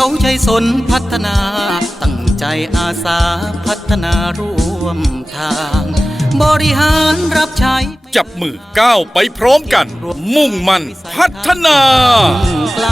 เขาใช้สนพัฒนา ตั้งใจอาสาพัฒนาร่วมทาง บริหารรับใช้จับมือก้าวไปพร้อมกัน มุ่งมั่นพัฒนาไกล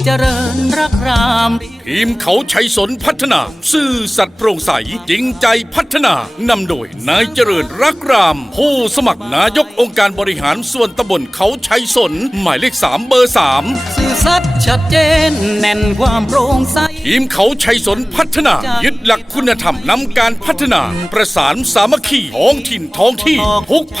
เจริญรักราม ทีมเขาชัยสนพัฒนา ซื่อสัตย์โปร่งใส จริงใจพัฒนานำโดยนายเจริญรักราม ผู้สมัครนายกองค์การบริหารส่วนตำบลเขาชัยสน หมายเลขสามเบอร์สามสื่อสัตย์ชัดเจนแน่นความโปร่งใส ทีมเขาชัยสนพัฒนา ยึดหลักคุณธรรมนำการพัฒนา ประสานสามัคคีท้องถิ่นท้องที่ทุกภ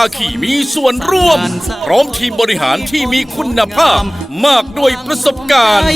าคีมีส่วนร่วม พร้อมทีมบริหารที่มีคุณภาพ มากด้วยประสบการณ์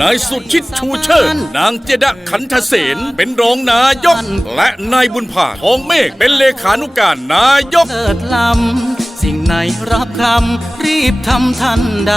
นายสุชิตชูเชิดนางเจดะขันทเสนเป็นรองนายก และนายบุญผาทองเมฆเป็นเลขานุการนายก เกิดลำสิ่งไหนรับคำรีบทำทันใด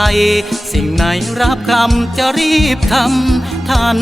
สิ่งไหนรับคำจะรีบทำทัน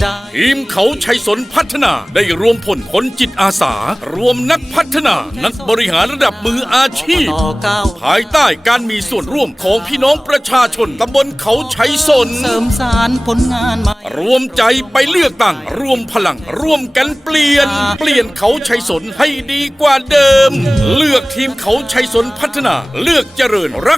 ใดทีมเขาชัยสนพัฒนาได้รวมผลคนจิตอาสา รวมนักพัฒนา นักบริหารระดับมืออาชีพต่อก้าวภายใต้การมีส่วนร่วมของพี่น้องประชาชนตำบลเขาชัยสนเสริมสารผลงานใหม่รวมใจไปเลือกตั้งรวมพลัง ร่วมกันเปลี่ยน เปลี่ยนเขาชัยสนให้ดีกว่าเดิม เลือกทีมเขาชัยสนพัฒนา เลือกเจริญรั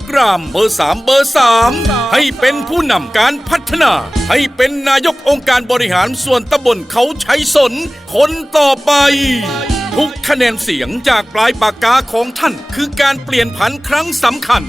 กรามเบอร์สามเบอร์สามให้เป็นผู้นำการพัฒนา ให้เป็นนายกองค์การบริหารส่วนตำบลเขาชัยสน คนต่อไป ทุกคะแนนเสียงจากปลายปากกาของท่าน คือการเปลี่ยนผันครั้งสำคัญ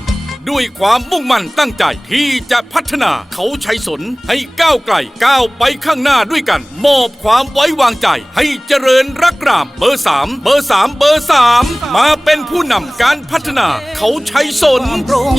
ด้วยความมุ่งมั่นตั้งใจที่จะพัฒนาเขาชัยสนให้ก้าวไกลก้าวไปข้างหน้าด้วยกัน มอบความไว้วางใจ ให้เจริญรักรามเบอร์สามเบอร์สามเบอร์สามมาเป็นผู้นำการพัฒนา เขาชัยสน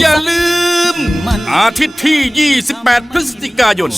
อย่าลืม อาทิตย์ ที่ 28 พฤศจิกายน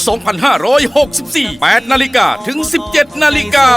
2564 8 นาฬิกาถึง 17 นาฬิกา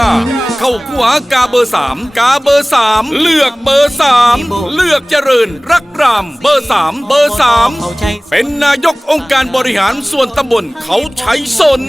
เข้าคูหากาเบอร์ 3 กาเบอร์ 3 เลือกเบอร์ 3 เลือกเจริญรักราม เบอร์ 3 เบอร์ 3 เป็นนายกองค์การบริหารส่วนตำบลเขาชัยสน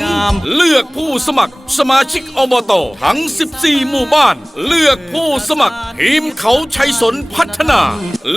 เลือกผู้สมัครสมาชิกอบตทั้ง 14 หมู่บ้าน เลือกผู้สมัครทีมเขาชัยสนพัฒนา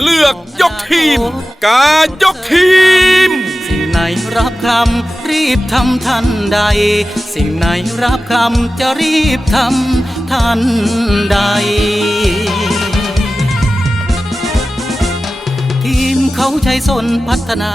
เลือกยกทีม การยกทีม คำรีบทำทันใด สิ่งไหนรับคำจะรีบทำทันใด ทีมเขาใช้สนพัฒนา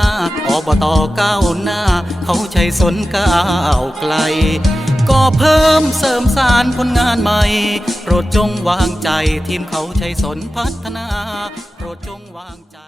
อบตก้าวหน้า เขาใช้สนก้าวไกล ก็เพิ่มเสริมสารผลงานใหม่ โปรดจงวางใจทีมเขาใช้สนพัฒนา โปรดจงวางใจ